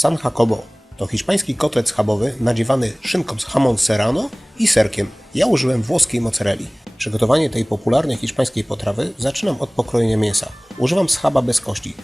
San Jacobo to hiszpański kotlet schabowy nadziewany szynką z hamon serrano i serkiem. Ja użyłem włoskiej mozzarelli. Przygotowanie tej popularnej hiszpańskiej potrawy zaczynam od pokrojenia mięsa. Używam schaba bez kości.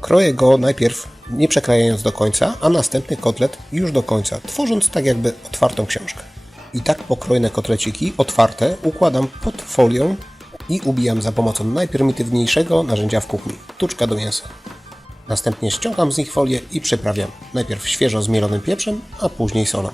Kroję go najpierw nie przekrajając do końca, a następny kotlet już do końca, tworząc tak jakby otwartą książkę. I tak pokrojone kotleciki otwarte układam pod folią i ubijam za pomocą najprymitywniejszego narzędzia w kuchni tuczka do mięsa. Następnie ściągam z nich folię i przyprawiam. Najpierw świeżo zmielonym pieprzem, a później solą.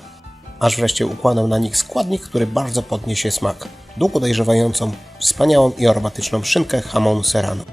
Aż wreszcie układam na nich składnik, który bardzo podniesie smak. Długo dojrzewającą, wspaniałą i aromatyczną szynkę hamon serrano.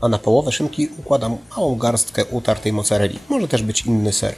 A na połowę szynki układam małą garstkę utartej mozzarelli. Może też być inny ser.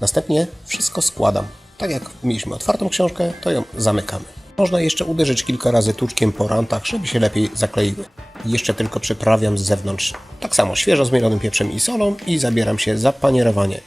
Następnie wszystko składam. Tak jak mieliśmy otwartą książkę, to ją zamykamy. Można jeszcze uderzyć kilka razy tuczkiem po rantach, żeby się lepiej zakleiły. Jeszcze tylko przyprawiam z zewnątrz. Tak samo świeżo zmielonym pieprzem i solą i zabieram się za panierowanie.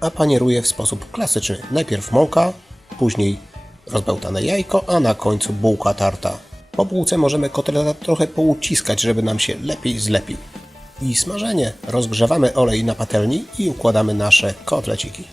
A panieruję w sposób klasyczny. Najpierw mąka, później rozbełtane jajko, a na końcu bułka tarta. Po bułce możemy kotleta trochę pouciskać, żeby nam się lepiej zlepił. I smażenie. Rozgrzewamy olej na patelni i układamy nasze kotleciki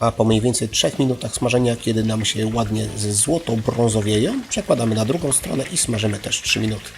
a po mniej więcej 3 minutach smażenia, kiedy nam się ładnie ze złoto brązowieją, przekładamy na drugą stronę i smażymy też 3 minuty.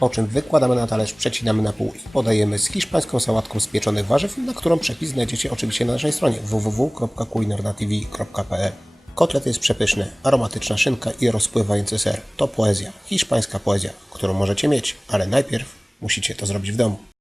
Po czym wykładamy na talerz, przecinamy na pół i podajemy z hiszpańską sałatką z pieczonych warzyw, na którą przepis znajdziecie oczywiście na naszej stronie www.culinarnatv.pl Kotlet jest przepyszny, aromatyczna szynka i rozpływający ser. To poezja, hiszpańska poezja, którą możecie mieć, ale najpierw musicie to zrobić w domu.